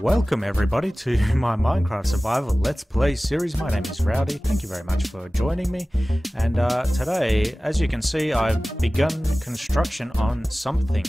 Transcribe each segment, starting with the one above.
Welcome everybody to my Minecraft Survival Let's Play series. My name is Rowdy. Thank you very much for joining me. And uh, today, as you can see, I've begun construction on something.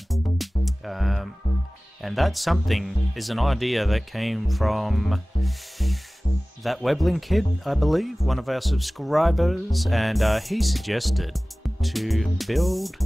Um, and that something is an idea that came from that Weblin kid, I believe, one of our subscribers, and uh, he suggested to build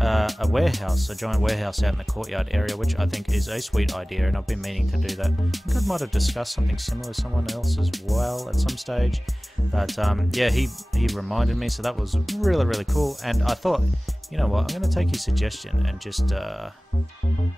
uh, a warehouse, a giant warehouse out in the courtyard area, which I think is a sweet idea, and I've been meaning to do that. I think I might have discussed something similar with someone else as well at some stage, but um, yeah, he he reminded me, so that was really really cool. And I thought, you know what, I'm going to take his suggestion and just uh,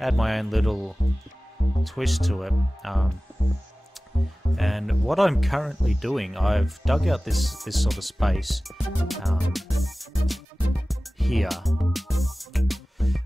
add my own little twist to it. Um, and what I'm currently doing, I've dug out this this sort of space um, here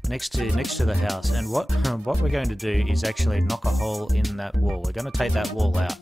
next to next to the house. And what what we're going to do is actually knock a hole in that wall. We're going to take that wall out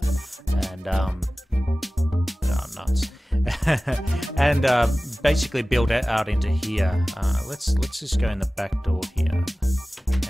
and um oh, nuts. And uh, basically build it out into here. Uh, let's let's just go in the back door here.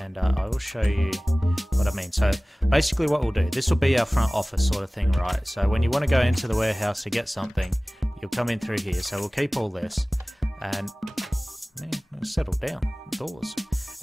And uh, I will show you what I mean. So basically what we'll do this will be our front office sort of thing right? So when you want to go into the warehouse to get something you'll come in through here. So we'll keep all this. And man, settle down doors.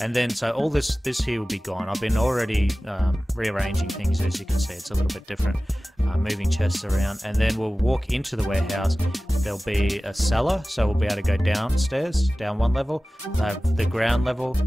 And then, so all this this here will be gone. I've been already um, rearranging things, as you can see. It's a little bit different, uh, moving chests around. And then we'll walk into the warehouse. There'll be a cellar, so we'll be able to go downstairs, down one level. have the ground level,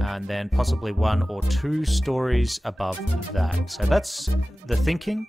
and then possibly one or two stories above that. So that's the thinking.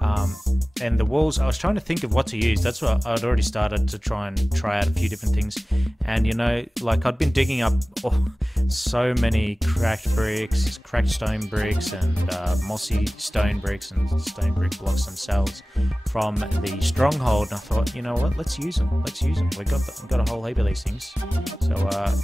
Um, and the walls, I was trying to think of what to use. That's what I'd already started to try and try out a few different things. And you know, like I'd been digging up oh, so many cracked bricks, cracked stone bricks, and uh, mossy stone bricks and stone brick blocks themselves from the stronghold. And I thought, you know what, let's use them. Let's use them. We've got, the, we've got a whole heap of these things. So uh,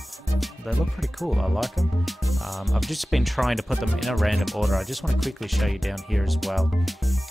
they look pretty cool. I like them. Um, I've just been trying to put them in a random order. I just want to quickly show you down here as well.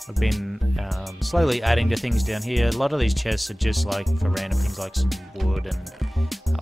I've been um, slowly adding to things down here. A lot of these chests are just like for random things like some wood and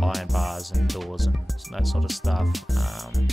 iron bars and doors and that sort of stuff. Um,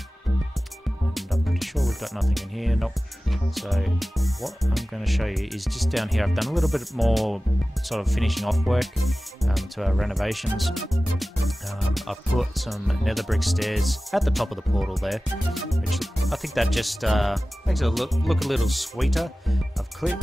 and I'm pretty sure we've got nothing in here. Nope. So what I'm going to show you is just down here. I've done a little bit more sort of finishing off work um, to our renovations. Um, I've put some nether brick stairs at the top of the portal there, which I think that just uh, makes it look, look a little sweeter. I've clear,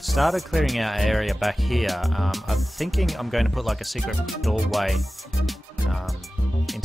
started clearing our area back here. Um, I'm thinking I'm going to put like a secret doorway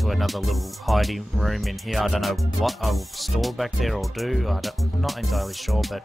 into another little hiding room in here. I don't know what I'll store back there or do. I am not entirely sure, but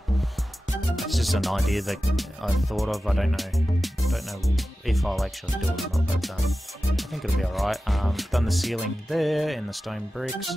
it's just an idea that I thought of. I don't know. Don't know if I'll actually do it or not, but um, I think it'll be alright. Um, done the ceiling there in the stone bricks.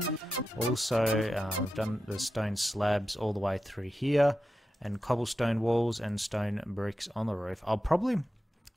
Also, um, I've done the stone slabs all the way through here, and cobblestone walls and stone bricks on the roof. I'll probably,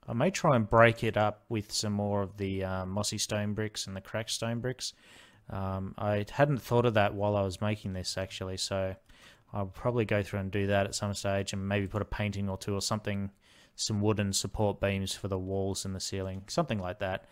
I may try and break it up with some more of the um, mossy stone bricks and the cracked stone bricks. Um, I hadn't thought of that while I was making this actually, so I'll probably go through and do that at some stage and maybe put a painting or two or something, some wooden support beams for the walls and the ceiling, something like that.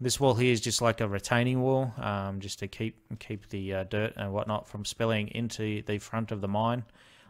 This wall here is just like a retaining wall, um, just to keep keep the uh, dirt and whatnot from spilling into the front of the mine.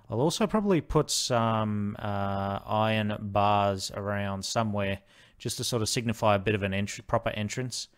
I'll also probably put some uh, iron bars around somewhere just to sort of signify a bit of an entr proper entrance.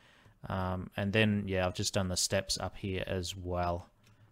Um, and then, yeah, I've just done the steps up here as well.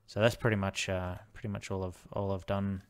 So that's pretty much uh, pretty much all I've all I've done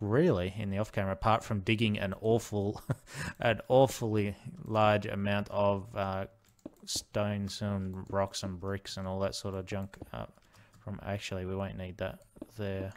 really in the off camera, apart from digging an awful, an awfully large amount of uh, stones and rocks and bricks and all that sort of junk. Up from actually, we won't need that there.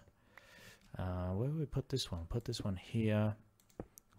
Uh, where do we put this one? Put this one here,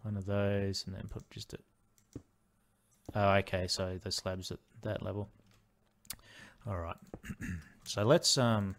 one of those, and then put just a. Oh, okay. So the slabs at that level. All right. so let's um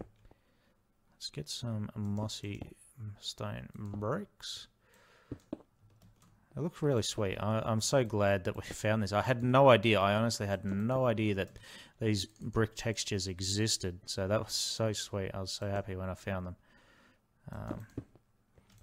Let's get some mossy stone bricks. It looks really sweet. I, am so glad that we found this. I had no idea. I honestly had no idea that these brick textures existed. So that was so sweet. I was so happy when I found them. Um,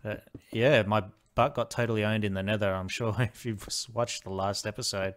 but yeah, my butt got totally owned in the nether. I'm sure if you've watched the last episode,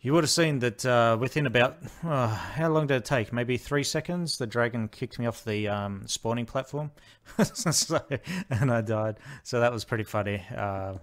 You would have seen that uh, within about uh, how long did it take? Maybe three seconds. The dragon kicked me off the um, spawning platform, so, and I died. So that was pretty funny. Uh,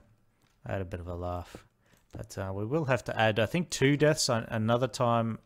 I had a bit of a laugh, but uh, we will have to add. I think two deaths another time.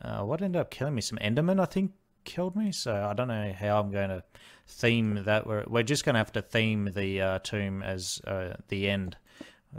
Uh, what ended up killing me? Some Enderman, I think, killed me. So I don't know how I'm going to theme that. We're we're just going to have to theme the uh, tomb as the end.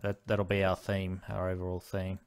That that'll be our theme, our overall theme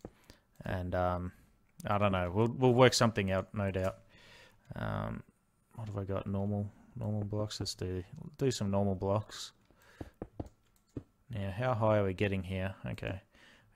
and um, I don't know. We'll we'll work something out, no doubt. Um, what have I got? Normal normal blocks. Let's do do some normal blocks. Now, how high are we getting here? Okay,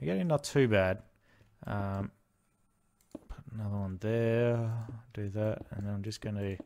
we're getting not too bad. Um, another one there. Do that, and I'm just going to.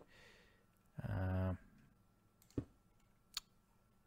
Um,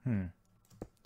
hmm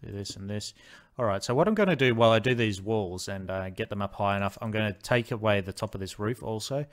do this and this. All right, so what I'm going to do while I do these walls and uh, get them up high enough, I'm going to take away the top of this roof also.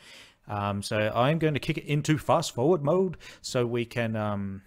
Um, so I'm going to kick it into fast forward mode so we can, um,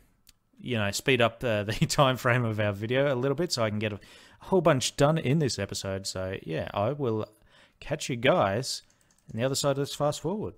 you know, speed up uh, the time frame of our video a little bit so I can get a whole bunch done in this episode. So yeah, I will catch you guys on the other side this fast forward.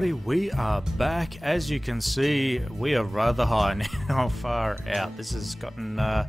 Everybody, we are back. As you can see, we are rather high now, far out. This has gotten uh,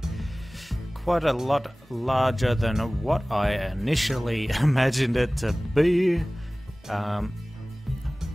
quite a lot larger than what I initially imagined it to be. Um,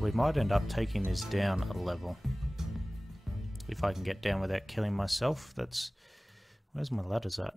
we might end up taking this down a level. If I can get down without killing myself. That's... Where's my ladders at?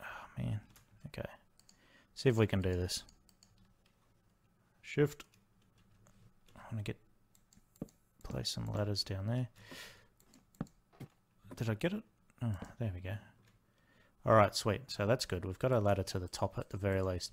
Oh, man. Okay. See if we can do this. Shift. I want to get place some ladders down there. Did I get it? Oh, there we go. Alright, sweet. So that's good. We've got a ladder to the top at the very least.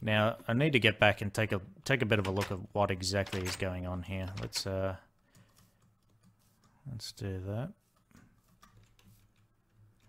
Now, I need to get back and take a take a bit of a look at what exactly is going on here. Let's uh let's do that.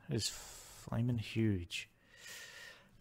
It is flaming huge.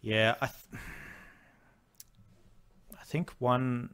Yeah, I th I think one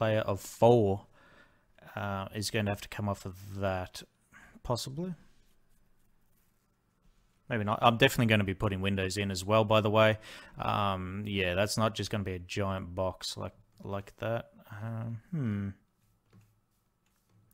layer of four uh, is going to have to come off of that, possibly. Maybe not. I'm definitely going to be putting windows in as well, by the way. Um, yeah, that's not just going to be a giant box like like that. Um, hmm.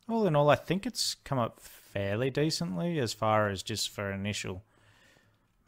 All in all, I think it's come up fairly decently as far as just for initial.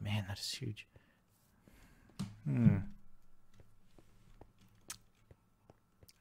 Man, that is huge. Hmm.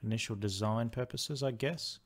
Initial design purposes, I guess.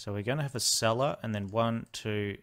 So we're going to have a cellar and then one, two,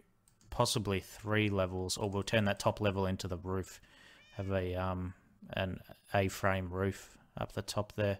possibly three levels, or we'll turn that top level into the roof. Have a um, an A-frame roof up the top there.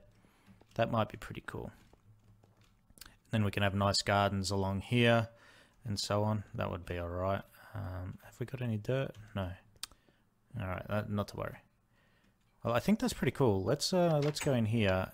That might be pretty cool. Then we can have nice gardens along here and so on. That would be all right. Um, have we got any dirt? No. All right, not to worry. Well, I think that's pretty cool. Let's uh, let's go in here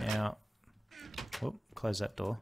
now. Whoop, close that door.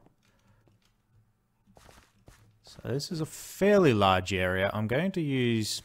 So this is a fairly large area. I'm going to use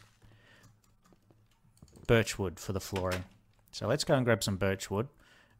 birchwood for the flooring. So let's go and grab some birchwood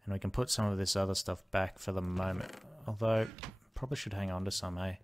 and we can put some of this other stuff back for the moment. Although, probably should hang on to some, eh?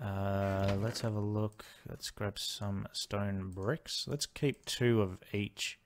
Uh, let's have a look. Let's grab some stone bricks. Let's keep two of each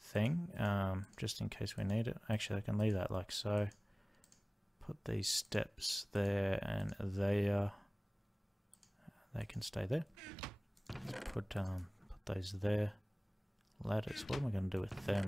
thing, um, just in case we need it. Actually, I can leave that like so. Put these steps there and there. They can stay there. Let's put um, put those there. Ladders. What am I going to do with them?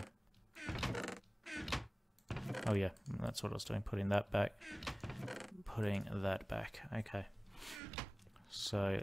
Oh yeah, that's what I was doing. Putting that back. Putting that back. Okay. So,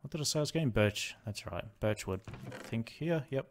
what did I say I was getting? Birch. That's right. Birchwood. I think here. Yep.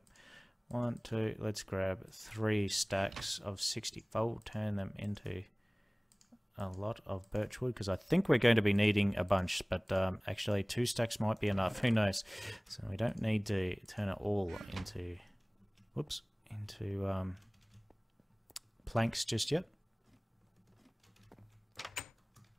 One, two. Let's grab three stacks of 64. Turn them into a lot of birchwood because I think we're going to be needing a bunch, but um, actually two stacks might be enough. Who knows? So we don't need to turn it all into, whoops, into um, planks just yet.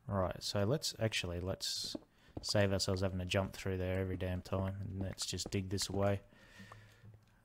Right, so let's actually, let's save ourselves having to jump through there every damn time. And let's just dig this away.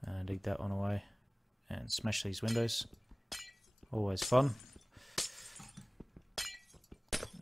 Uh, dig that one away. And smash these windows. Always fun.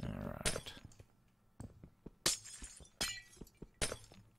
Alright.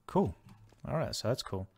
Cool. Alright, so that's cool.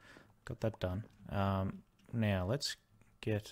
Got that done. Um, now, let's get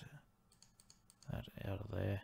that out of there.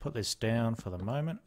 Put this down for the moment.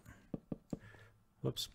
Whoops.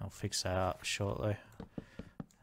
I'll fix that up shortly.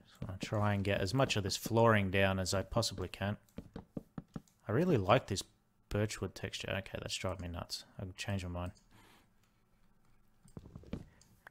Just want to try and get as much of this flooring down as I possibly can. I really like this birchwood texture. Okay, that's driving me nuts. I'll change my mind.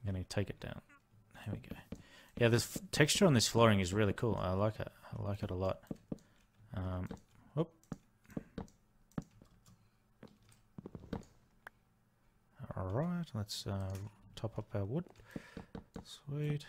I'm going to take it down. There we go. Yeah, this texture on this flooring is really cool. I like it. I like it a lot. Um, whoop. Alright, let's uh, top up our wood. Sweet.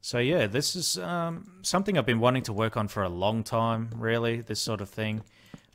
So yeah, this is um, something I've been wanting to work on for a long time, really, this sort of thing.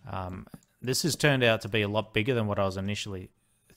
Um, this has turned out to be a lot bigger than what I was initially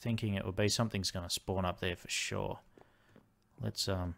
thinking it would be. Something's going to spawn up there for sure. Let's um,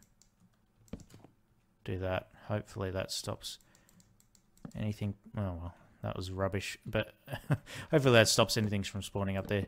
do that. Hopefully that stops anything. Oh, well, that was rubbish. But hopefully that stops anything from spawning up there.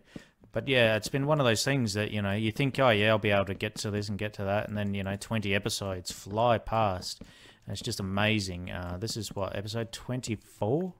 But yeah, it's been one of those things that, you know, you think, oh yeah, I'll be able to get to this and get to that. And then, you know, 20 episodes fly past. And it's just amazing. Uh, this is what, episode 24?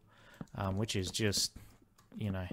Um, which is just, you know,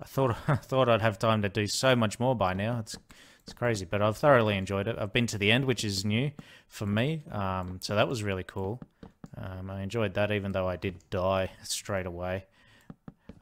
I thought I thought I'd have time to do so much more by now. It's it's crazy, but I've thoroughly enjoyed it. I've been to the end, which is new for me, um, so that was really cool. Um, I enjoyed that, even though I did die straight away.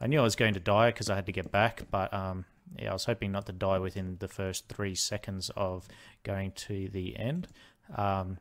I knew I was going to die because I had to get back, but um, yeah, I was hoping not to die within the first three seconds of going to the end. Um,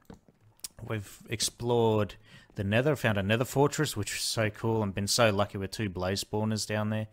we've explored the Nether, found a Nether fortress, which was so cool, and been so lucky with two blaze spawners down there.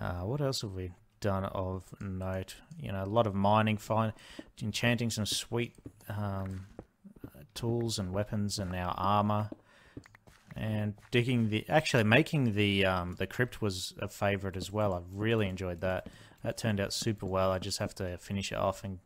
Uh, what else have we done of note. You know, a lot of mining, fine, enchanting some sweet um, tools and weapons and our armor. And digging the, actually making the um, the crypt was a favorite as well. I really enjoyed that. That turned out super well. I just have to finish it off and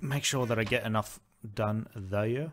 make sure that I get enough done there.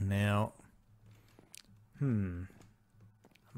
Now, hmm,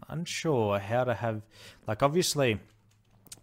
I'm unsure how to have, like obviously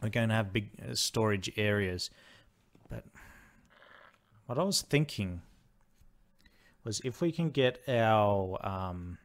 we're going to have big uh, storage areas. But what I was thinking was if we can get our um,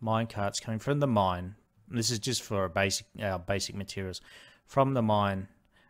mine carts coming from the mine, this is just for our basic, our basic materials, from the mine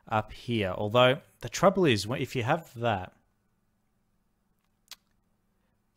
up here. Although the trouble is, if you have that,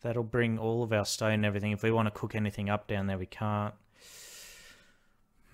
that'll bring all of our stone and everything. If we want to cook anything up down there, we can't.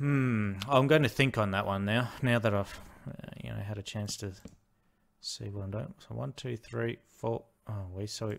Hmm. I'm going to think on that one now. Now that I've, uh, you know, had a chance to see what I'm doing. So one, two, three, four, Oh, we so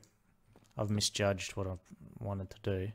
I've misjudged what I wanted to do.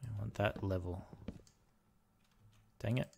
We want that level. Dang it.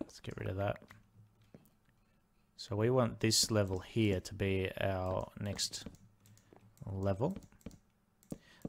Let's get rid of that. So we want this level here to be our next level.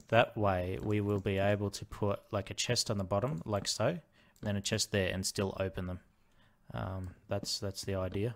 That way we will be able to put like a chest on the bottom, like so, and then a chest there and still open them. Um, that's that's the idea.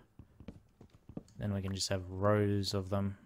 Then we can just have rows of them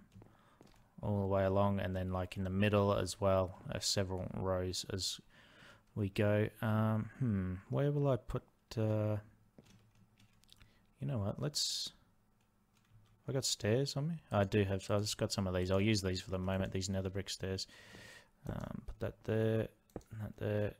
all the way along, and then like in the middle as well, uh, several rows as we go. Um, hmm, where will I put? Uh, you know what? Let's. I got stairs on me. I do have. So I just got some of these. I'll use these for the moment. These nether brick stairs. Um, put that there. and That there.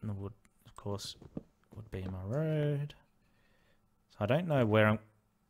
And the wood, of course, would be my road. So I don't know where I'm.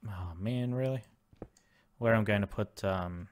Oh man, really? Where I'm going to put um,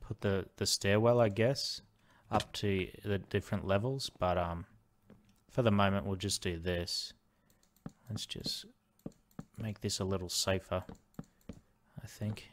put the the stairwell, I guess, up to the different levels. But um, for the moment, we'll just do this. Let's just make this a little safer, I think.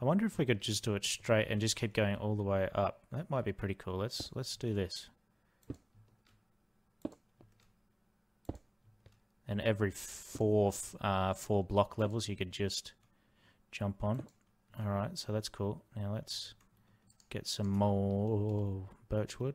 I wonder if we could just do it straight and just keep going all the way up. That might be pretty cool. Let's let's do this. And every four uh, four block levels, you could just jump on. All right, so that's cool. Now let's get some more birchwood.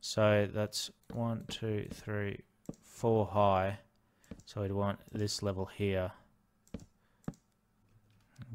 So that's one, two, three, four high. So we'd want this level here.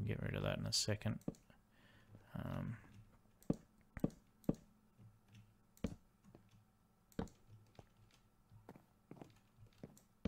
Get rid of that in a second. Um,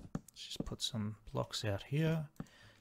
let's just put some blocks out here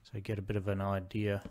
so get a bit of an idea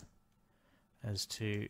as to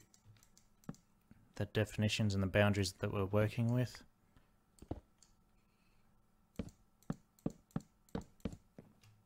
the definitions and the boundaries that we're working with.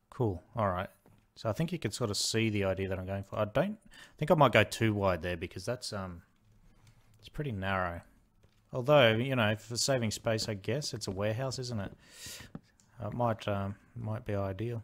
Cool. All right. So I think you can sort of see the idea that I'm going for. I don't think I might go too wide there because that's um, it's pretty narrow. Although you know, for saving space, I guess it's a warehouse, isn't it? It might um, might be ideal.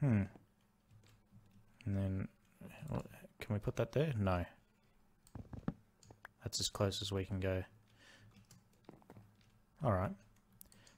Hmm. And then, can we put that there? No. That's as close as we can go. All right.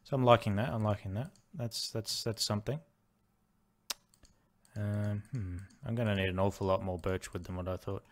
So I'm liking that. I'm liking that. That's that's that's something. Um, hmm. I'm going to need an awful lot more birchwood than what I thought.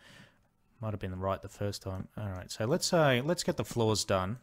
Might have been right the first time. All right. So let's uh let's get the floors done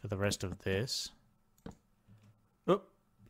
for the rest of this. Oh,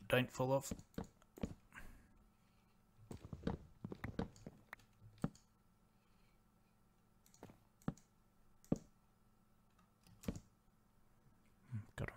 don't fall off.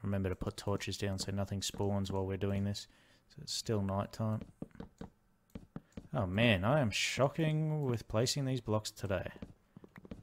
Remember to put torches down so nothing spawns while we're doing this. So it's still night time. Oh man, I am shocking with placing these blocks today.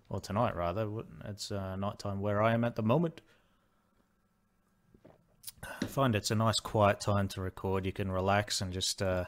Or tonight, rather. It's uh, night time where I am at the moment. I find it's a nice quiet time to record. You can relax and just uh,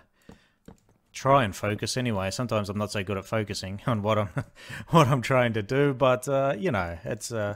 try and focus anyway. Sometimes I'm not so good at focusing on what I'm what I'm trying to do, but uh, you know, it's uh,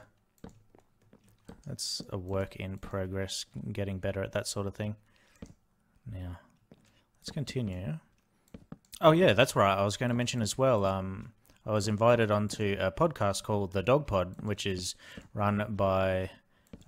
that's a work in progress, getting better at that sort of thing. Now, let's continue. Oh yeah, that's right. I was going to mention as well. Um, I was invited onto a podcast called The Dog Pod, which is run by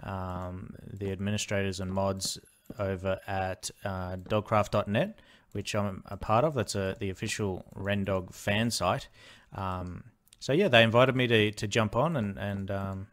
um, the administrators and mods over at uh, dogcraft.net, which I'm a part of. That's a, the official Rendog fan site. Um, so yeah, they invited me to, to jump on and, and um,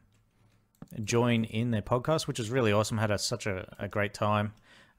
join in their podcast, which is really awesome. Had a, such a, a great time.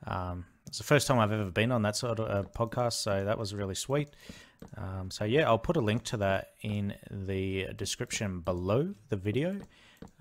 Um, it's the first time I've ever been on that sort of uh, podcast, so that was really sweet. Um, so yeah, I'll put a link to that in the description below the video.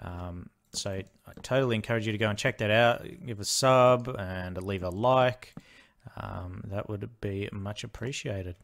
Um, so I totally encourage you to go and check that out. Give a sub and leave a like. Um, that would be much appreciated.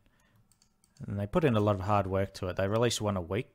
And they put in a lot of hard work to it. They release one a week.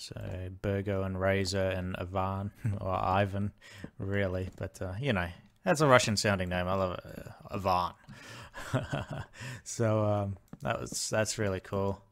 So Burgo and Razor and Ivan or Ivan, really. But uh, you know, that's a Russian sounding name. I love it, uh, Ivan. so um, that was that's really cool.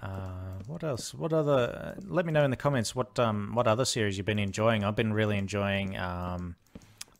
Uh, what else? What other? Uh, let me know in the comments what um what other series you've been enjoying. I've been really enjoying um,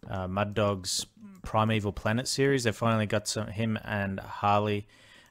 uh, Mud Dog's Primeval Planet series. They've finally got some. Him and Harley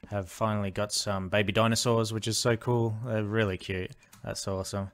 have finally got some baby dinosaurs, which is so cool. They're really cute. That's awesome.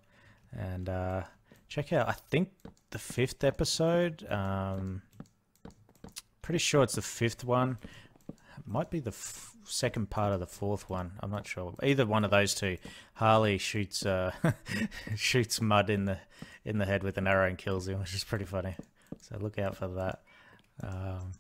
And uh, check out. I think the fifth episode. Um, pretty sure it's the fifth one. It might be the second part of the fourth one. I'm not sure. Either one of those two. Harley shoots uh, shoots Mud in the in the head with an arrow and kills him, which is pretty funny. So look out for that. Um,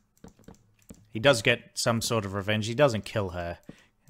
he does get some sort of revenge. He doesn't kill her,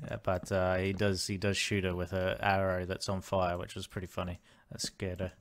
uh, but uh, he does he does shoot her with an arrow that's on fire, which was pretty funny. That scared her.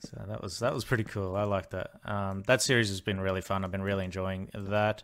So that was that was pretty cool. I like that. Um, that series has been really fun. I've been really enjoying that.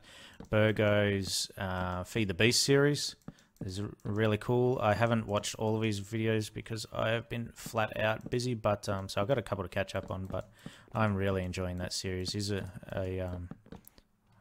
Burgo's uh, Feed the Beast series is really cool. I haven't watched all of his videos because I have been flat out busy, but um, so I've got a couple to catch up on. But I'm really enjoying that series. He's a, a um,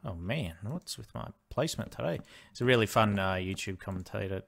oh man, what's with my placement today? It's a really fun uh, YouTube commentator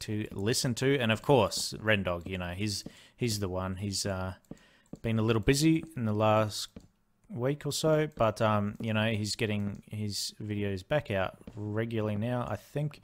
to listen to, and of course, Rendog. You know, he's he's the one. He's uh, been a little busy in the last week or so, but um, you know he's getting his videos back out regularly now. I think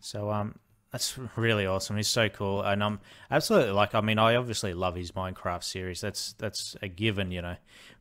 so. Um, that's really awesome. He's so cool, and I'm absolutely like. I mean, I obviously love his Minecraft series. That's that's a given, you know.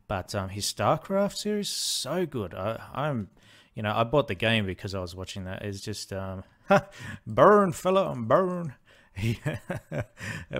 But um, his StarCraft series so good. I, I'm, you know, I bought the game because I was watching that. It's just um, burn, fella, burn. it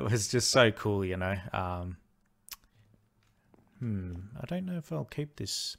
was just so cool, you know. Um, Hmm, I don't know if I'll keep this.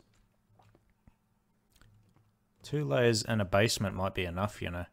Two layers and a basement might be enough, you know.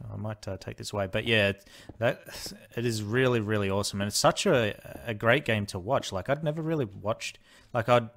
So I might uh, take this away. But yeah, that it is really, really awesome. And it's such a, a great game to watch. Like, I'd never really watched... Like, I'd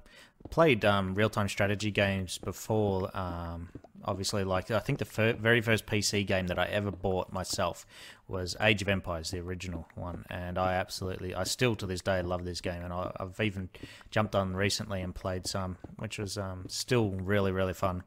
played um, real-time strategy games before um, obviously like I think the fir very first PC game that I ever bought myself was Age of Empires, the original one, and I absolutely, I still to this day love this game, and I, have even jumped on recently and played some, which was um, still really really fun.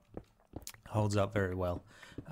Holds up very well.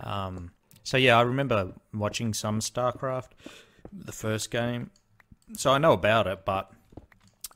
Um, so yeah, I remember watching some StarCraft, the first game, so I know about it, but.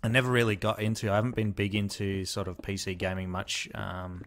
I never really got into. I haven't been big into sort of PC gaming much. Um,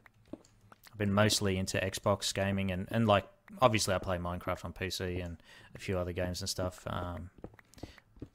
I've been mostly into Xbox gaming and, and like obviously I play Minecraft on PC and a few other games and stuff. Um,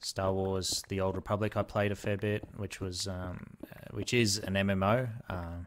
Star Wars: The Old Republic I played a fair bit, which was um, which is an MMO. Um,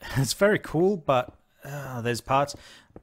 it's very cool, but uh, there's parts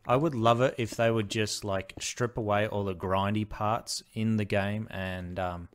I would love it if they would just like strip away all the grindy parts in the game and um,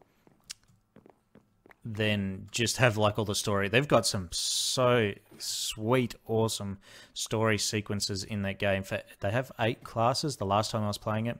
then just have like all the story. They've got some so sweet, awesome story sequences in that game. For they have eight classes. The last time I was playing it,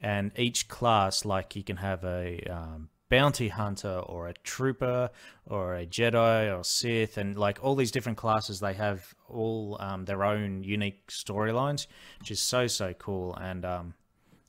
and each class, like you can have a um, bounty hunter or a trooper or a Jedi or Sith, and like all these different classes, they have all um, their own unique storylines, which is so so cool. And um,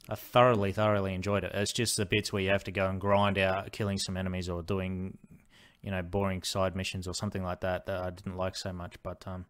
I thoroughly, thoroughly enjoyed it. It's just the bits where you have to go and grind out killing some enemies or doing you know, boring side missions or something like that that I didn't like so much. But um,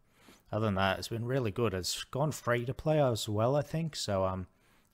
other than that, it's been really good. It's gone free to play as well, I think. So um,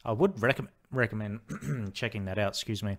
I would recommend recommend checking that out. Excuse me,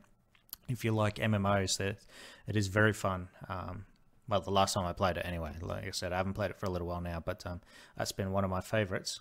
if you like MMOs, that it is very fun. Um, well, the last time I played it, anyway. Like I said, I haven't played it for a little while now, but um, that's been one of my favorites.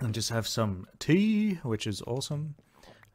And just have some tea, which is awesome.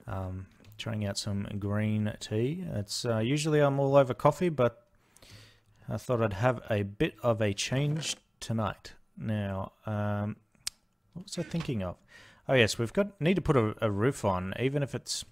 Um, trying out some green tea. It's uh, usually I'm all over coffee, but I thought I'd have a bit of a change tonight. Now, um, what was I thinking of? Oh yes, we've got need to put a, a roof on, even if it's.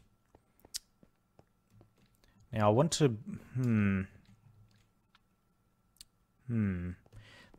Now I want to. Hmm. Hmm.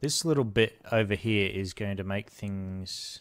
This little bit over here is going to make things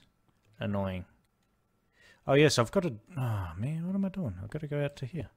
annoying. Oh yes, I've got to... Oh man, what am I doing? I've got to go out to here.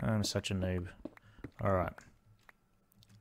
I'm such a noob. Alright.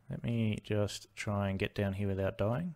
Let me just try and get down here without dying.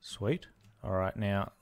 Sweet. Alright, now...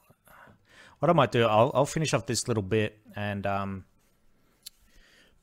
What I might do, I'll, I'll finish off this little bit and um,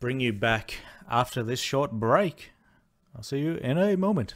bring you back after this short break. I'll see you in a moment.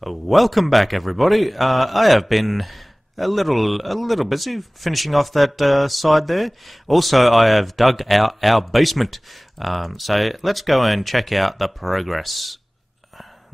Welcome back, everybody. Uh, I have been a little a little busy finishing off that uh, side there. Also, I have dug out our basement. Um, so let's go and check out the progress.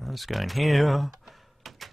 let's go in here.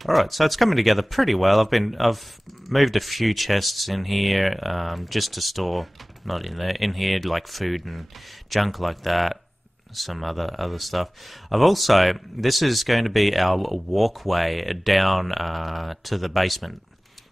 All right, so it's coming together pretty well. I've been I've moved a few chests in here um, just to store, not in there, in here like food and junk like that, some other other stuff. I've also this is going to be our walkway down uh, to the basement.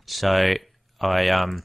So I um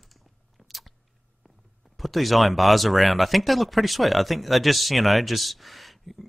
put these iron bars around. I think they look pretty sweet. I think they just you know just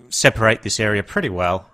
separate this area pretty well.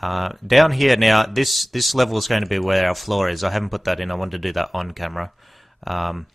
Uh, down here now, this this level is going to be where our floor is. I haven't put that in. I wanted to do that on camera. Um,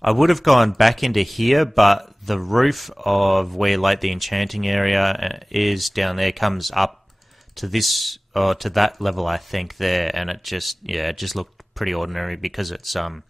I would have gone back into here, but the roof of where like the enchanting area uh, is down there comes up to this or to that level, I think there, and it just yeah, it just looked pretty ordinary because it's um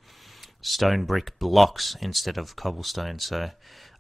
stone brick blocks instead of cobblestone. So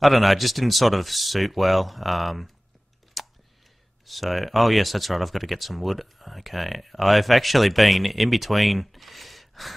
I don't know, it just didn't sort of suit well. Um, so, oh yes, that's right. I've got to get some wood. Okay, I've actually been in between,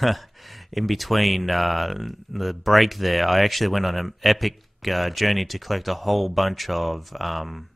in between uh, the break there. I actually went on an epic uh, journey to collect a whole bunch of um,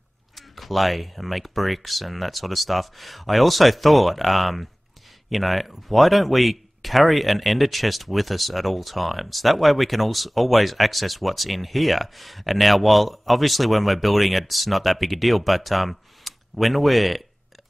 clay and make bricks and that sort of stuff. I also thought, um, you know, why don't we carry an ender chest with us at all times. That way we can also always access what's in here. And now, while obviously when we're building, it's not that big a deal, but um, when we're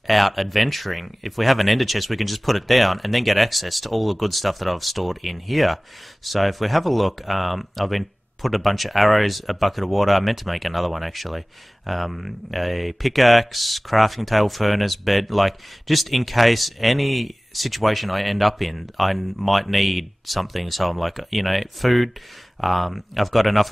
out adventuring, if we have an ender chest, we can just put it down and then get access to all the good stuff that I've stored in here. So if we have a look, um, I've been put a bunch of arrows, a bucket of water. I meant to make another one actually. Um, a pickaxe, crafting table, furnace, bed, like just in case any situation I end up in, I might need something. So I'm like, you know, food. Um, I've got enough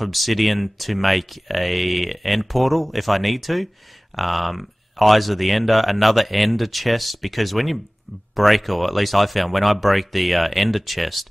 obsidian to make a end portal if I need to. Um, Eyes of the Ender, another Ender chest, because when you break, or at least I found, when I break the uh, Ender chest,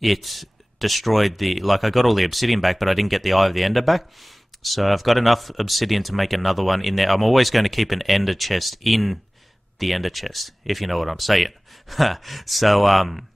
it destroyed the, like I got all the obsidian back, but I didn't get the Eye of the Ender back. So I've got enough obsidian to make another one in there. I'm always going to keep an Ender chest in the Ender chest, if you know what I'm saying. so, um,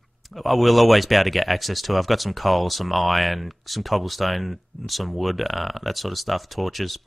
I will always be able to get access to. I've got some coal, some iron, some cobblestone, some wood, uh, that sort of stuff, torches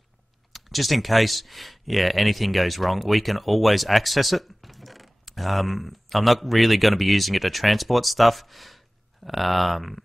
just in case, yeah, anything goes wrong, we can always access it. Um, I'm not really going to be using it to transport stuff, um,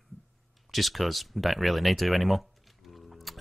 just because we don't really need to anymore.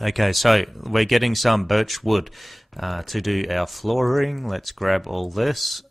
Okay, so we're getting some birch wood uh, to do our flooring. Let's grab all this.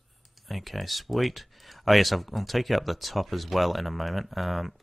Okay, sweet. Oh yes, I'll, I'll take you up the top as well in a moment, um,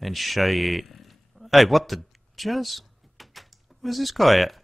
and show you. Hey, what the jazz? Where's this guy at?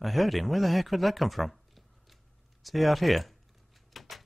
I heard him. Where the heck would that come from? Is he out here?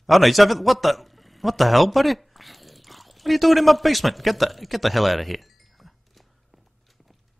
Oh no, he's over. What the? What the hell, buddy? What are you doing in my basement? Get the get the hell out of here.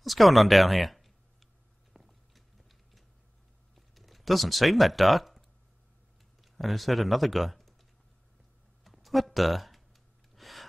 What's going on down here? Doesn't seem that dark. I just heard another guy. What the?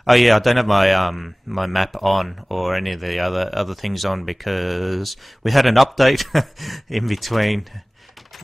Oh yeah, I don't have my um my map on or any of the other other things on because we had an update in between,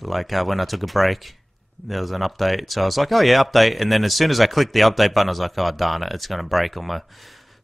like uh, when I took a break. There was an update, so I was like, "Oh yeah, update." And then as soon as I clicked the update button, I was like, "Oh darn it, it's going to break all my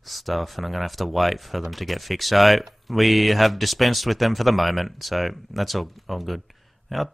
stuff, and I'm going to have to wait for them to get fixed." So we have dispensed with them for the moment, so that's all all good. Now,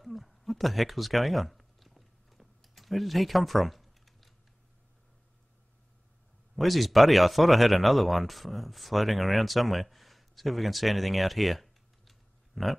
what the heck was going on? Where did he come from? Where's his buddy? I thought I heard another one floating around somewhere. See if we can see anything out here. Nope.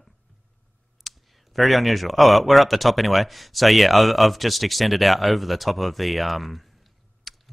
Very unusual. Oh, well, we're up the top anyway. So yeah, I've, I've just extended out over the top of the um,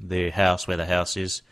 the house where the house is.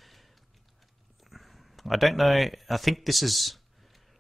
I don't know. I think this is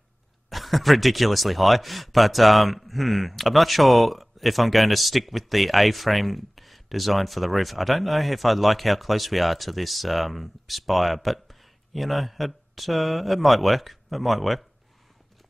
ridiculously high, but um, hmm, I'm not sure if I'm going to stick with the A-frame design for the roof. I don't know if I like how close we are to this um, spire, but you know, it uh, it might work. It might work.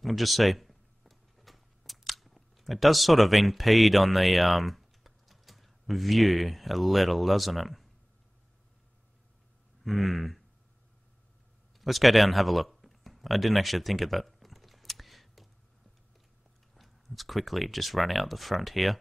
We'll just see. It does sort of impede on the um, view a little, doesn't it? Hmm. Let's go down and have a look. I didn't actually think of that. Let's quickly just run out the front here.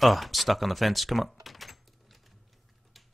Oh, I'm stuck on the fence. Come on.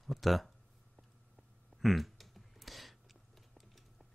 What the? Hmm.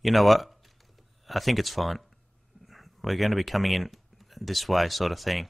You know what? I think it's fine. We're going to be coming in this way, sort of thing.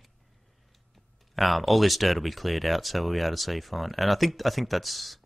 um, all this dirt will be cleared out, so we'll be able to see fine. And I think I think that's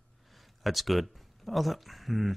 that's good. That, hmm.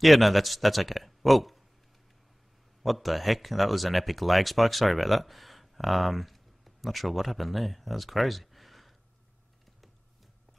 Yeah, no, that's that's okay. Whoa. What the heck? That was an epic lag spike. Sorry about that. Um, not sure what happened there. That was crazy.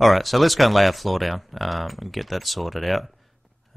Alright, so let's go and lay our floor down um, and get that sorted out.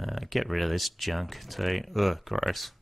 Uh, get rid of this junk too. Ugh, gross.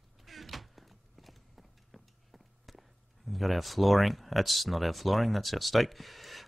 We've got our flooring. That's not our flooring, that's our steak.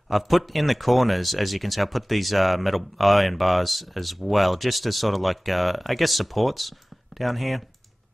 I've put in the corners, as you can see, I put these uh, metal iron bars as well, just as sort of like, uh, I guess, supports down here.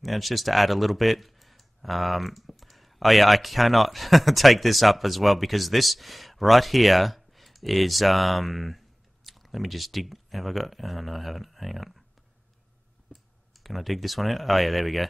And it's just to add a little bit. Um, oh yeah, I cannot take this up as well because this right here is, um, let me just dig, have I got, oh no I haven't, hang on. Can I dig this one out? Oh yeah, there we go.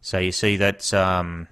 So you see that um,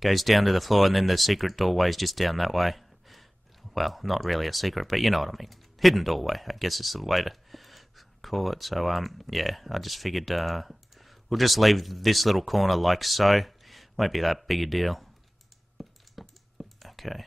goes down to the floor and then the secret doorway is just down that way well, not really a secret, but you know what I mean. Hidden doorway, I guess is the way to call it. So, um, yeah, I just figured uh, we'll just leave this little corner like so. Won't be that big a deal. Okay.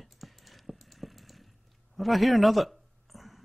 What I hear another?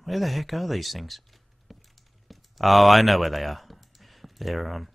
Where the heck are these things? Oh, I know where they are. They're um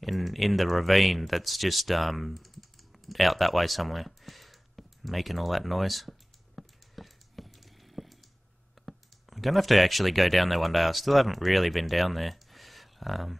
in in the ravine that's just um out that way somewhere, making all that noise. I'm gonna have to actually go down there one day. I still haven't really been down there. Um,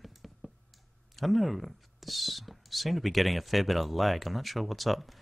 I don't know. This seem to be getting a fair bit of lag. I'm not sure what's up.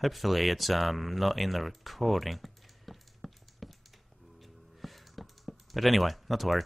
Hopefully, it's um not in the recording. But anyway, not to worry.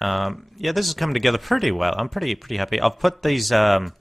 Um, yeah, this is coming together pretty well. I'm pretty pretty happy. I've put these um,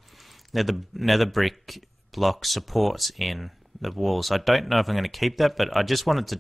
nether nether brick block supports in the walls. I don't know if I'm going to keep that, but I just wanted to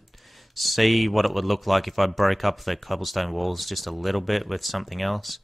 see what it would look like if I broke up the cobblestone walls just a little bit with something else.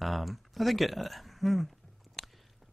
Um, I think it, uh, hmm,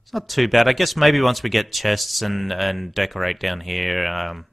it's not too bad. I guess maybe once we get chests and, and decorate down here, um,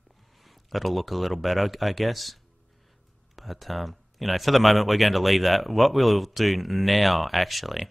that'll look a little better, I guess. But, um, you know, for the moment, we're going to leave that. What we'll do now, actually,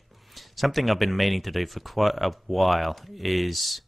something I've been meaning to do for quite a while is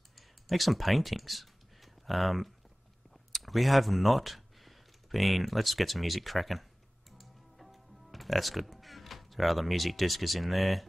make some paintings. Um, we have not been... Let's get some music cracking. That's good. There are other music discs in there.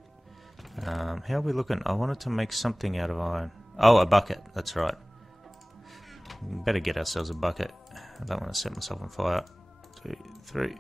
Um, how are we looking? I wanted to make something out of iron. Oh, a bucket. That's right. Better get ourselves a bucket. I don't want to set myself on fire. Two, three.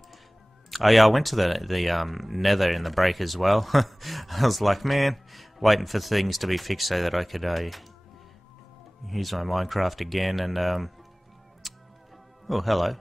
Oh yeah, I went to the the um, nether in the break as well. I was like, man, waiting for things to be fixed so that I could uh, use my Minecraft again. And um, oh, hello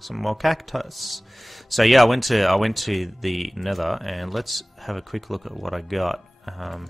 some more cactus. So yeah, I went to I went to the Nether, and let's have a quick look at what I got. Um,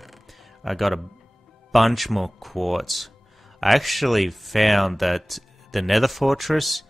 I got a bunch more quartz. I actually found that the Nether Fortress,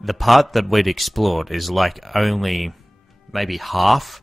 the part that we'd explored, is like only maybe half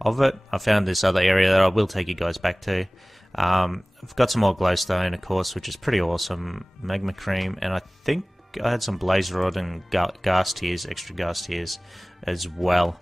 of it. I found this other area that I will take you guys back to. Um, I've got some more glowstone, of course, which is pretty awesome. Magma cream, and I think I had some blaze rod and ghast tears, extra ghast tears as well.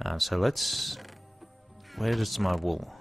Uh, so let's. Where is my wool?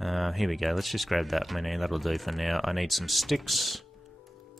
Uh, here we go. Let's just grab that many. That'll do for now. I need some sticks.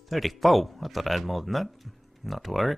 34. I thought I had more than that. Not to worry.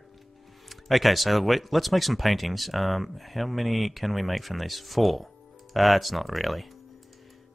Okay, so wait, let's make some paintings. Um, how many can we make from these? Four. That's not really.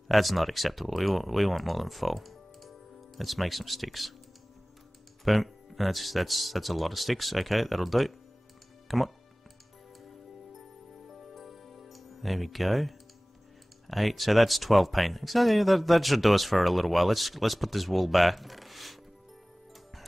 That's not acceptable. We want, we want more than four. Let's make some sticks. Boom. That's that's that's a lot of sticks. Okay, that'll do. Come on. There we go. Eight. So that's twelve paintings. So yeah, that that should do us for a little while. Let's let's put this wool back.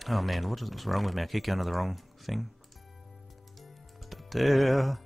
Oh man, what is wrong with me? I keep going to the wrong thing. There.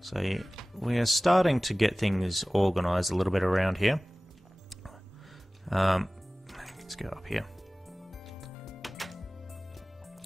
So we are starting to get things organised a little bit around here. Um, let's go up here.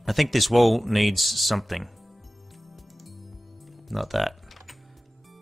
I think this wall needs something. Not that.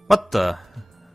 What the?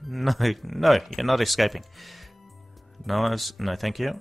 No, no, you're not escaping. No, no, thank you.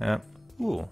Uh, ooh.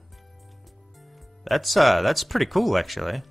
That's, uh, that's pretty cool, actually.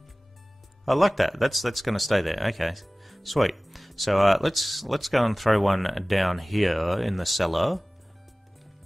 I like that. That's, that's gonna stay there. Okay. Sweet. So uh, let's let's go and throw one down here in the cellar.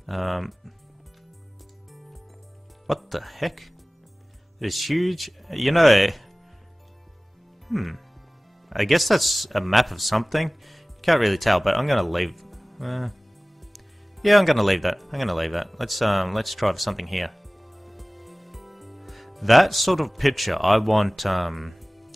Um, what the heck? It is huge. You know, hmm. I guess that's a map of something. Can't really tell, but I'm gonna leave. Uh, yeah, I'm gonna leave that. I'm gonna leave that. Let's um, let's try for something here. That sort of picture I want um,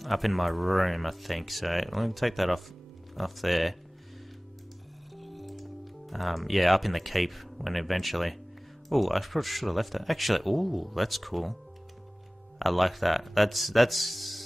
up in my room. I think so. Let me take that off off there. Um, yeah, up in the keep when eventually. Oh, I probably should have left that. Actually, oh, that's cool. I like that. That's that's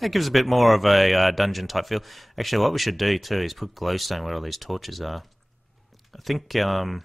that gives a bit more of a uh, dungeon type feel. Actually, what we should do too is put glowstone where all these torches are. I think um,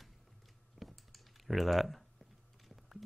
get rid of that.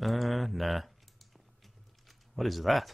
Uh, nah. What is that?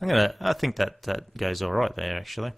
I'm gonna. I think that that goes all right there. Actually,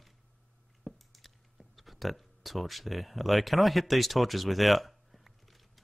let's put that torch there. Although, can I hit these torches without?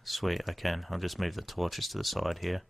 Sweet, I can. I'll just move the torches to the side here.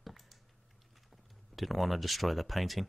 Didn't want to destroy the painting.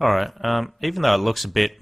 Alright, um, even though it looks a bit...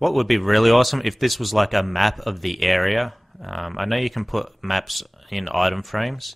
What would be really awesome if this was like a map of the area. Um, I know you can put maps in item frames.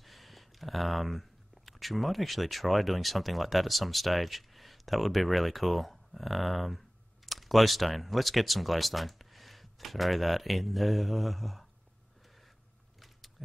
Um, which we might actually try doing something like that at some stage. That would be really cool. Um, glowstone. Let's get some glowstone. Throw that in there.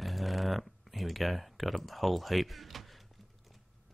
Uh, here we go. Got a whole heap.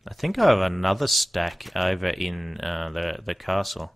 I think I have another stack over in uh, the the castle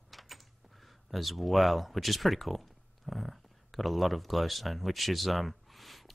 as well, which is pretty cool. Uh, got a lot of glowstone, which is um,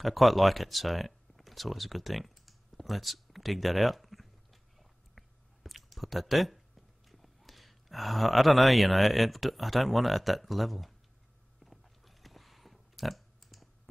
I quite like it, so it's always a good thing. Let's dig that out. Put that there. Uh, I don't know, you know, it, I don't want it at that level. That,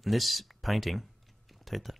this painting take that.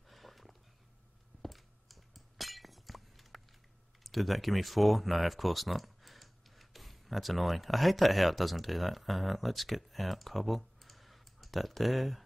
Did that give me four? No, of course not. That's annoying. I hate that how it doesn't do that. Uh, let's get out cobble. Put that there.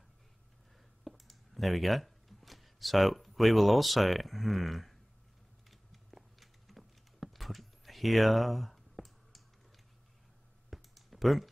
There we go. So we will also, hmm, put here. Boom.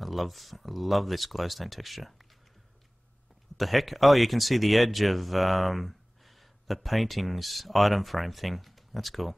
I love, love this glowstone texture What the heck? Oh, you can see the edge of um, the painting's item frame thing. That's cool.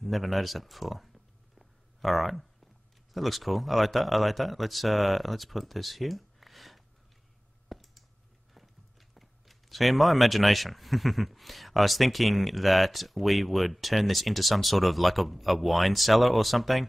Never noticed that before. All right, that looks cool. I like that. I like that. Let's uh, let's put this here. So in my imagination, I was thinking that we would turn this into some sort of like a, a wine cellar or something.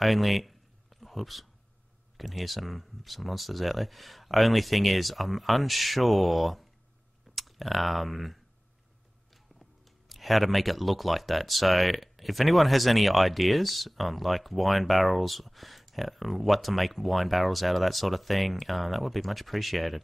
Only, whoops can hear some some monsters out there. Only thing is, I'm unsure um, how to make it look like that. So, if anyone has any ideas on like wine barrels, what to make wine barrels out of that sort of thing, uh, that would be much appreciated.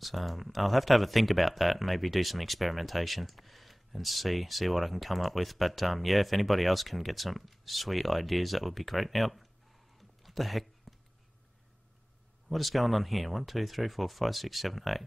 So um, I'll have to have a think about that and maybe do some experimentation and see see what I can come up with. But um, yeah, if anybody else can get some sweet ideas, that would be great. Now, what the heck what is going on here? One, two, three, four, five, six, seven, eight.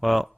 Well,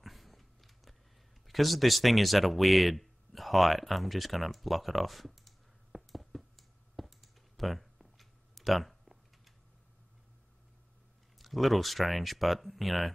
because this thing is at a weird height, I'm just going to block it off. Boom. Done. A little strange, but, you know,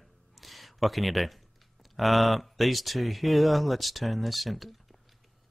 what can you do? Uh, these two here, let's turn this into...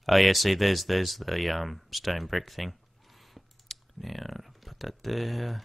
Oh yeah, see, there's there's the um, stone brick thing. Now, put that there.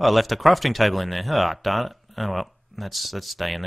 Oh, I left a crafting table in there. Oh, darn it. Oh, well. That's, let's stay in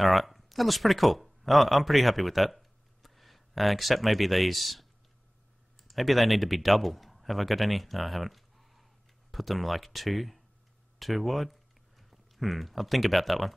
there. Alright. That looks pretty cool. Oh, I'm pretty happy with that. Uh, except maybe these... Maybe they need to be double. Have I got any? No, I haven't. Put them like two, two wide. Hmm, I'll think about that one.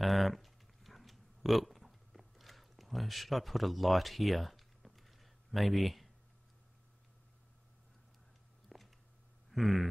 Um, well, where should I put a light here? Maybe. Hmm.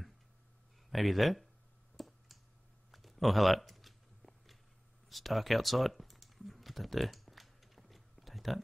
Maybe there? Oh, hello. It's dark outside. Put that there. Take that.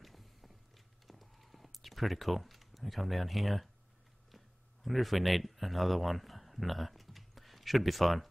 It's pretty cool. We come down here. wonder if we need another one. No. Should be fine.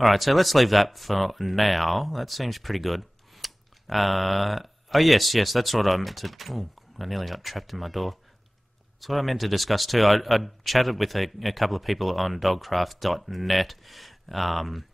Alright, so let's leave that for now. That seems pretty good. Uh, oh yes, yes, that's what I meant to. Oh, I nearly got trapped in my door. That's what I meant to discuss too. I, I chatted with a, a, couple of people on dogcraft.net um,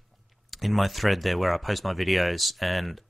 in my thread there where I post my videos and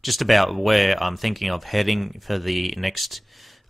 just about where I'm thinking of heading for the next,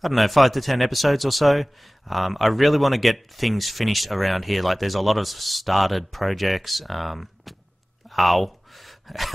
I don't know, five to ten episodes or so. Um, I really want to get things finished around here. Like, there's a lot of started projects. Um, ow.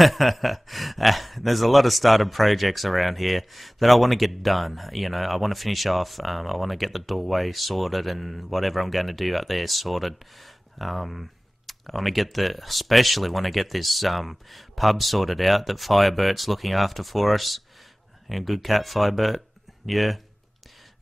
There's a lot of started projects around here that I want to get done. You know, I want to finish off. Um, I want to get the doorway sorted and whatever I'm going to do out there sorted. Um, I want to get the, especially want to get this um, pub sorted out that Firebird's looking after for us. And good cat, Firebird. Yeah.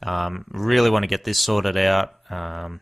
Um, really want to get this sorted out, um,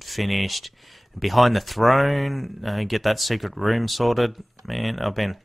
finished. Behind the throne, uh, get that secret room sorted man, I've been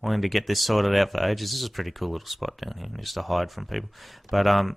wanting to get this sorted out for ages. This is a pretty cool little spot down here, just to hide from people. But um,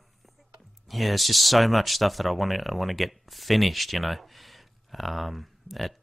yeah, it's just so much stuff that I want to I want to get finished. You know, um, at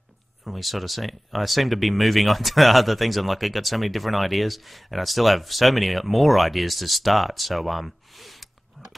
we sort of see I seem to be moving on to other things. I'm like I got so many different ideas, and I still have so many more ideas to start. So um,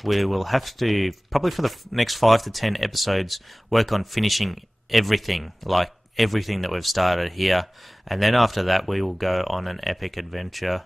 we will have to probably for the next five to ten episodes work on finishing everything, like everything that we've started here. And then after that, we will go on an epic adventure.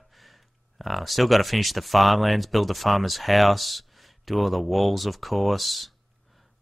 Uh, still got to finish the farmlands, build the farmer's house, do all the walls, of course.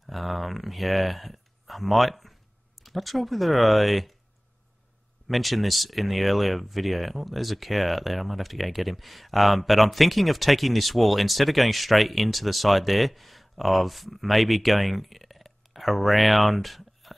Um, yeah, I might. Not sure whether I mentioned this in the earlier video. Oh, there's a cow out there. I might have to go get him. Um, but I'm thinking of taking this wall instead of going straight into the side there, of maybe going around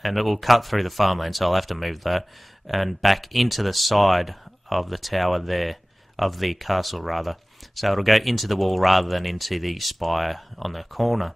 and it will cut through the farmland, so I'll have to move that and back into the side of the tower there, of the castle rather. So it'll go into the wall rather than into the spire on the corner.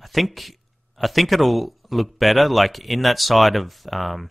I think I think it'll look better, like in that side of um,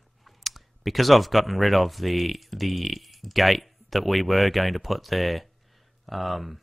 because I've gotten rid of the the gate that we were going to put there. Um,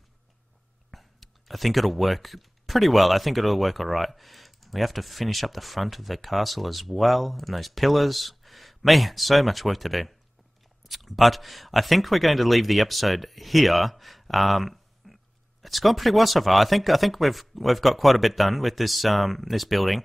I think it'll work pretty well. I think it'll work all right. We have to finish up the front of the castle as well, and those pillars. Man, so much work to do. But I think we're going to leave the episode here. Um, it's gone pretty well so far. I think I think we've we've got quite a bit done with this um, this building.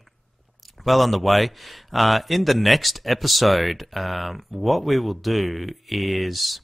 Well on the way. Uh, in the next episode, um, what we will do is,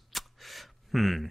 hmm,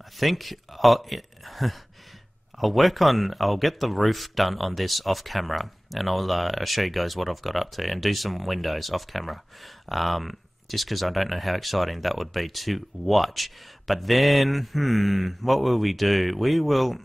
I think I'll, I'll work on. I'll get the roof done on this off camera, and I'll, uh, show you guys what I've got up to, and do some windows off camera. Um, just because I don't know how exciting that would be to watch. But then, hmm, what will we do? We will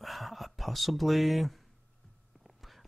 possibly.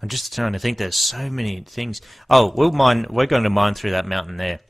I'm just trying to think. There's so many things. Oh, we'll mine. We're going to mine through that mountain there.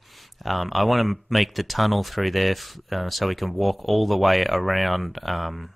Um, I want to make the tunnel through there uh, so we can walk all the way around um,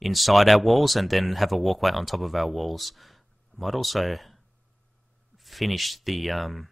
inside our walls and then have a walkway on top of our walls. Might also finish the um,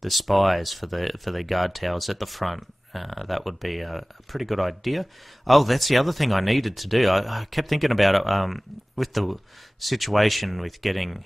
the spires for the for the guard towers at the front. Uh, that would be a, a, pretty good idea. Oh, that's the other thing I needed to do. I, I kept thinking about it um, with the situation with getting.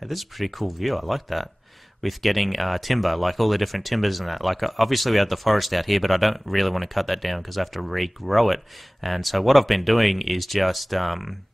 Hey, this is a pretty cool view. I like that with getting uh, timber, like all the different timbers and that. Like obviously we have the forest out here, but I don't really want to cut that down because I have to regrow it. And so what I've been doing is just um,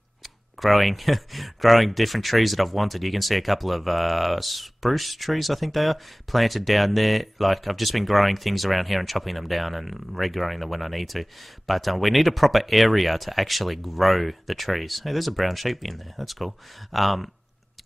growing, growing different trees that I've wanted. You can see a couple of uh, spruce trees, I think they are, planted down there. Like I've just been growing things around here and chopping them down and regrowing them when I need to. But um, we need a proper area to actually grow the trees. Hey, there's a brown sheep in there. That's cool. Um,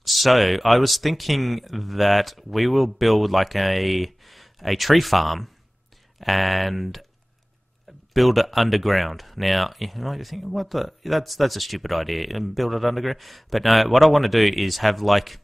so I was thinking that we will build like a a tree farm and build it underground. Now you might think, what the? That's that's a stupid idea. And build it underground. But no, what I want to do is have like,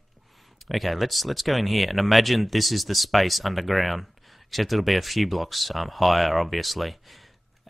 okay, let's let's go in here and imagine this is the space underground, except it'll be a few blocks um, higher, obviously,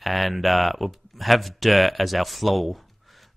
and uh, we'll have dirt as our floor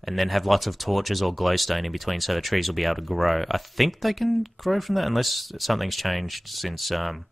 and then have lots of torches or glowstone in between so the trees will be able to grow. I think they can grow from that unless something's changed since um,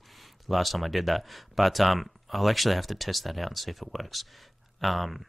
last time I did that. But um, I'll actually have to test that out and see if it works. Um,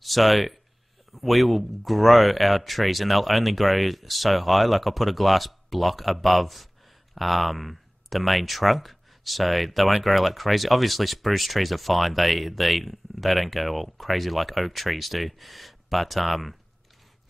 so we will grow our trees and they'll only grow so high. Like I'll put a glass block above um, the main trunk so they won't grow like crazy. Obviously, spruce trees are fine; they they they don't go all crazy like oak trees do. But um,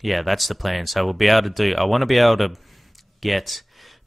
yeah, that's the plan. So we'll be able to do. I want to be able to get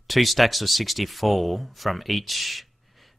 two stacks of sixty four from each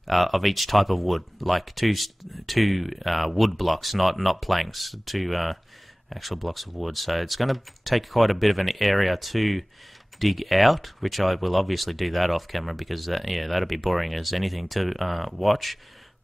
uh, of each type of wood, like two two uh, wood blocks, not not planks, two uh, actual blocks of wood. So it's going to take quite a bit of an area to dig out, which I will obviously do that off camera because that, yeah, that'll be boring as anything to uh, watch.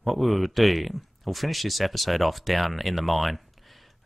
What we will do, we'll finish this episode off down in the mine.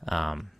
Um,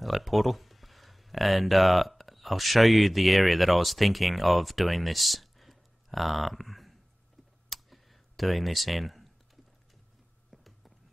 hello, portal, and uh, I'll show you the area that I was thinking of doing this, um, doing this in.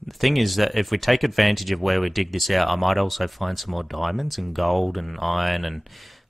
The thing is that if we take advantage of where we dig this out, I might also find some more diamonds and gold and iron and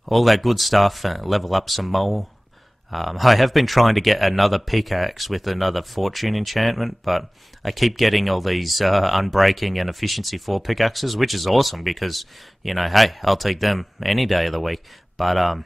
all that good stuff and level up some more. Um, I have been trying to get another pickaxe with another fortune enchantment, but I keep getting all these uh, unbreaking and efficiency 4 pickaxes, which is awesome because, you know, hey, I'll take them any day of the week. But um,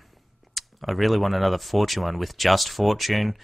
I really want another fortune one with just fortune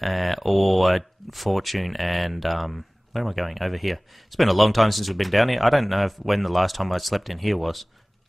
uh, or fortune and um, where am I going? Over here. It's been a long time since we've been down here. I don't know if, when the last time I slept in here was.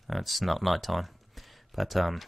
It's not night time. But um,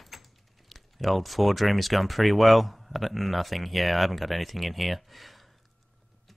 the old four dream is going pretty well. I nothing here. I haven't got anything in here.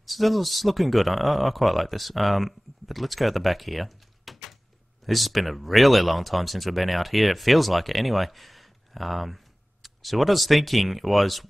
It's, it's looking good. I, I, quite like this. Um, but let's go at the back here. This has been a really long time since we've been out here. It feels like it anyway. Um, so what I was thinking was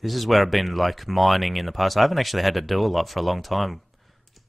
this is where I've been like mining in the past. I haven't actually had to do a lot for a long time.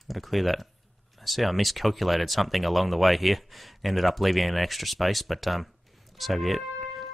Got to clear that. I see I miscalculated something along the way here. Ended up leaving an extra space, but um, so yeah.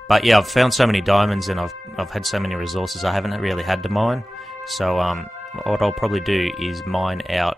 But yeah, I've found so many diamonds and I've I've had so many resources. I haven't really had to mine. So um, what I'll probably do is mine out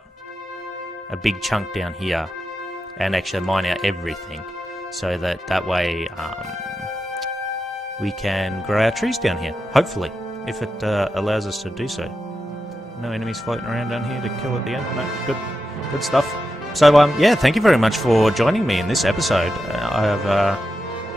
a big chunk down here, and actually mine out everything, so that that way um, we can grow our trees down here. Hopefully if it uh, allows us to do so. No enemies floating around down here to kill at the end. No, good, good stuff. So, um, yeah, thank you very much for joining me in this episode. Uh, I have uh,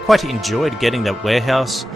quite enjoyed getting that warehouse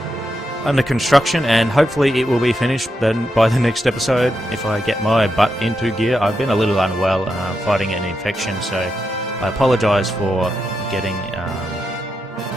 under construction, and hopefully it will be finished then by the next episode if I get my butt into gear. I've been a little unwell uh, fighting an infection, so I apologise for getting um,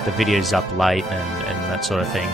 the videos up late and, and that sort of thing.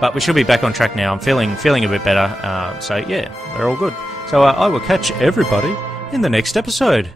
But we should be back on track now. I'm feeling feeling a bit better. Uh, so yeah, we're all good. So uh, I will catch everybody in the next episode.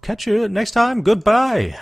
Catch you next time. Goodbye.